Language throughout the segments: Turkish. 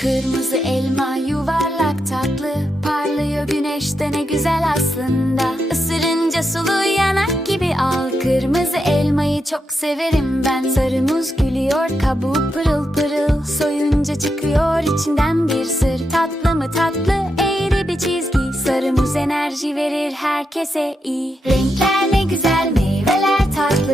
Kırmızı elma yuvarlak tatlı. Parlıyor güneşte ne güzel aslında. Isırınca sulu yanak gibi al. Kırmızı elmayı çok severim ben. Sarı muz gülüyor kabuğu pırıl pırıl. Soyunca çıkıyor içinden bir sır. Tatlı mı tatlı eğri bir çizgi. Sarı muz enerji verir herkese iyi. Renkler ne güzel meyveler tatlı.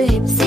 Hepsi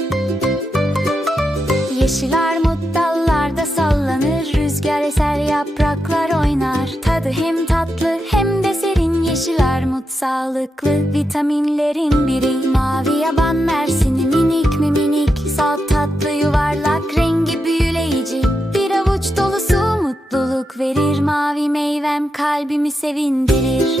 Yeşil armut dallarda sallanır Rüzgar eser yapraklar oynar. Tadı hem tatlı hem de serin Yeşil armut sağlıklı. Vitaminlerin biri Mavi yaban mersini minik mi minik Salt tatlı yuvarlak rengi büyüleyici. Bir avuç dolusu mutluluk verir Mavi meyvem kalbimi sevindirir.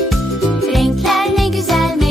Renkler ne güzel meyveler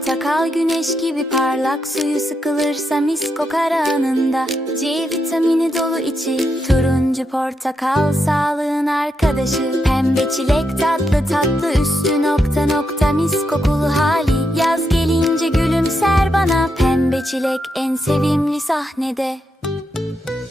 portakal güneş gibi parlak Suyu sıkılırsa mis kokar anında. C vitamini dolu içi Turuncu portakal sağlığın arkadaşı. Pembe çilek tatlı tatlı üstü nokta nokta mis kokulu hali. Yaz gelince gülümser bana Pembe çilek en sevimli sahnede.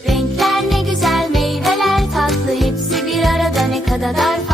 Renkler ne güzel meyveler tatlı Hepsi bir arada ne kadar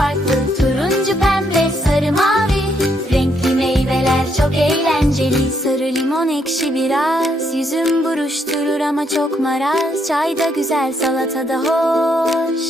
limon ekşi biraz Yüzüm buruşturur ama çok maraz. Çayda güzel salatada hoş.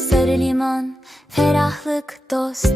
Sarı limon ferahlık dost.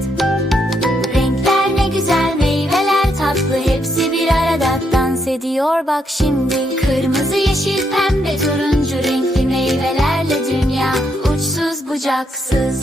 Renkler ne güzel meyveler tatlı. Hepsi bir arada dans ediyor. Bak şimdi Kırmızı yeşil pembe turuncu renkli meyvelerle dünya Uçsuz bucaksız